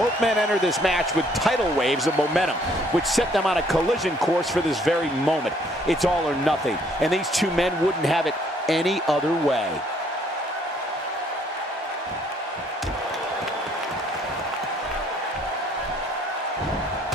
Both men enter this match with tidal waves of momentum, which set them on a collision course for this very moment. It's all or nothing, and these two men wouldn't have it any other way.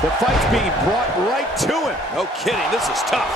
The fight's being brought right to him. No kidding, this is tough.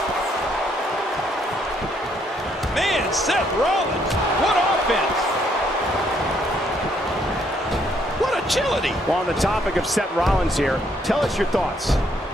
Man, Seth Rollins, what offense! What agility! Well, on the topic of Seth Rollins here, tell us your thoughts.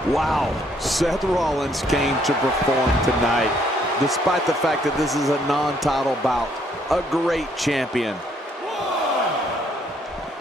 Wow, Seth Rollins came to perform tonight, despite the fact that this is a non-title bout. A great champion.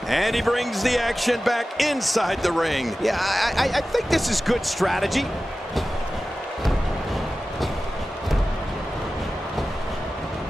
And he brings the action back inside the ring. Yeah, I, I, I think this is good strategy.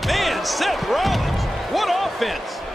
Man, Seth Rollins, what offense!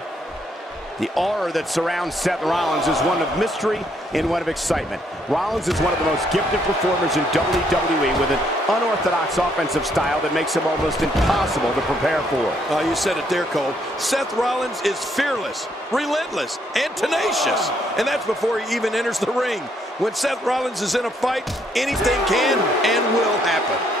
The aura that surrounds Seth Rollins is one of mystery and one of excitement. Rollins is one of the most gifted performers in WWE with an unorthodox offensive style that makes him almost impossible to prepare for. Oh, you said it there, Cole. Seth Rollins is fearless, relentless, and tenacious. And that's before he even enters the ring. When Seth Rollins is in a fight, anything can and will happen.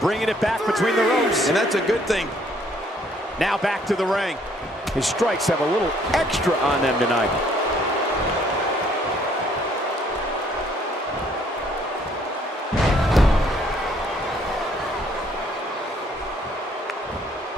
Bringing it back between the ropes. And that's a good thing. Now back to the ring. His strikes have a little extra on them tonight.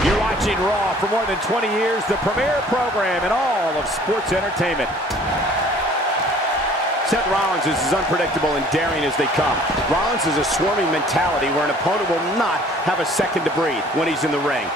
You're watching Raw for more than 20 years, the premier program in all of sports entertainment. Seth Rollins is as unpredictable and daring as they come. Rollins is a swarming mentality where an opponent will not have a second to breathe when he's in the ring.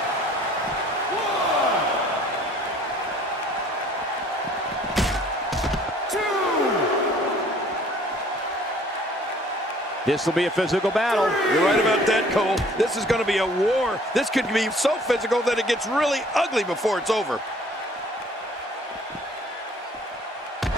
This will be a physical battle. You're right about that, Cole. This is going to be a war. This could be so physical that it gets really ugly before it's over.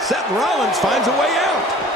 Seth Rollins finds a way out.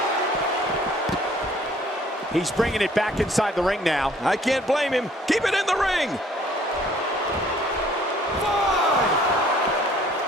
He's bringing it back inside the ring now. I can't blame him. Keep it in the ring.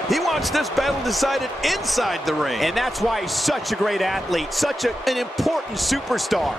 He wants this battle decided inside the ring. And that's why he's such a great athlete, such a, an important superstar.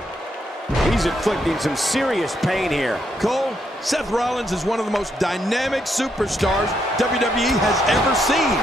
He's inflicting some serious pain here. Cole, Seth Rollins is one of the most dynamic superstars WWE has ever seen.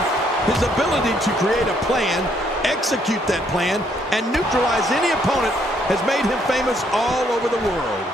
His ability to create a plan, execute that plan, and neutralize any opponent has made him famous all over the world.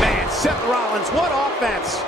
Man, Seth Rollins, what offense!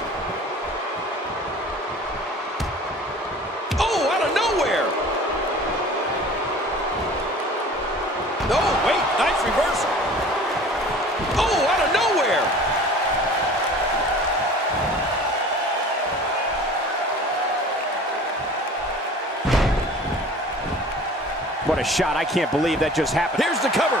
What a shot. I can't believe that just happened. Here's the cover.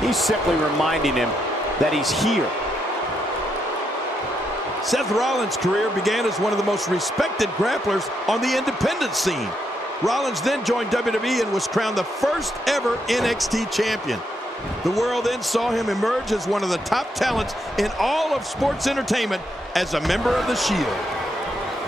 He's simply reminding him that he's here. Seth Rollins' career began as one of the most respected grapplers on the independent scene. Rollins then joined WWE and was crowned the first ever NXT champion. The world then saw him emerge as one of the top talents in all of sports entertainment as a member of the Shield.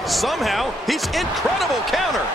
Somehow, he's incredible counter.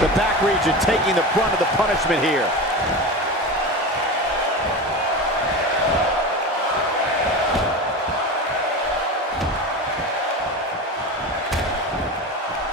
The back region taking the brunt of the punishment here.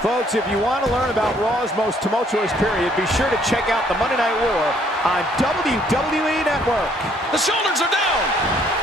Folks, if you want to learn about Raw's most tumultuous period, be sure to check out the Monday Night War on WWE Network. The shoulders are down.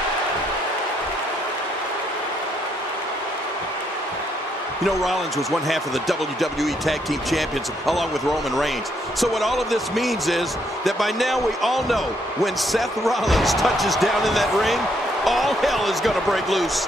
You know, Rollins was one half of the WWE Tag Team Champions along with Roman Reigns. So what all of this means is that by now we all know when Seth Rollins touches down in that ring, all hell is going to break loose.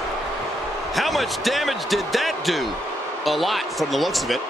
How much damage did that do? A lot from the looks of it.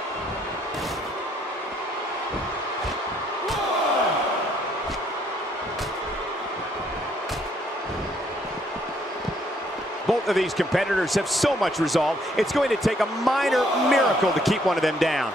Both of these competitors have so much resolve, it's going to take a minor miracle to keep one of them down.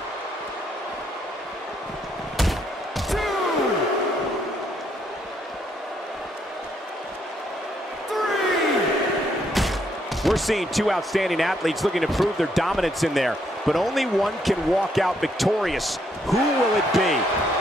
We're seeing two outstanding athletes looking to prove their dominance in there, but only one can walk out victorious. Who will it be?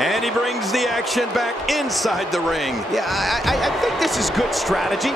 And he brings the action back inside the ring. Yeah, I, I, I think this is good strategy.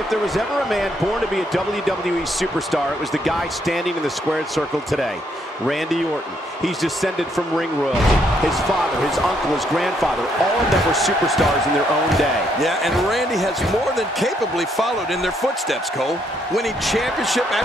If there was ever a man born to be a WWE superstar, it was the guy standing in the squared circle today, Randy Orton. He's descended from ring royalty. His father, his uncle, his grandfather, all of them were superstars in their own day. Yeah, and Randy has more than capably followed in their footsteps, Cole. Winning championship at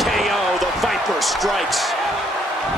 RKO, the Viper strikes.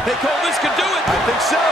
Hey, Cole, this could do it. I think so.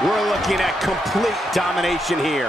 We're looking at complete domination here.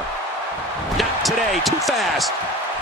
Not today, too fast.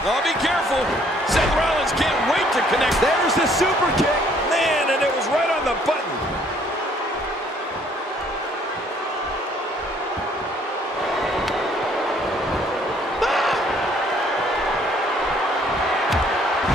Oh, be careful. Seth Rollins can't wait to connect. There's the super kick. Man, and it was right on the button.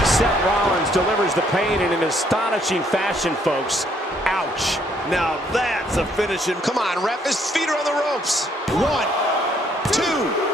Seth Rollins delivers the pain in an astonishing fashion, folks. Ouch. Now that's a finishing. Come on, ref. His feet are on the ropes. One, two.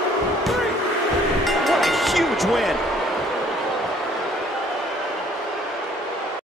Huge win.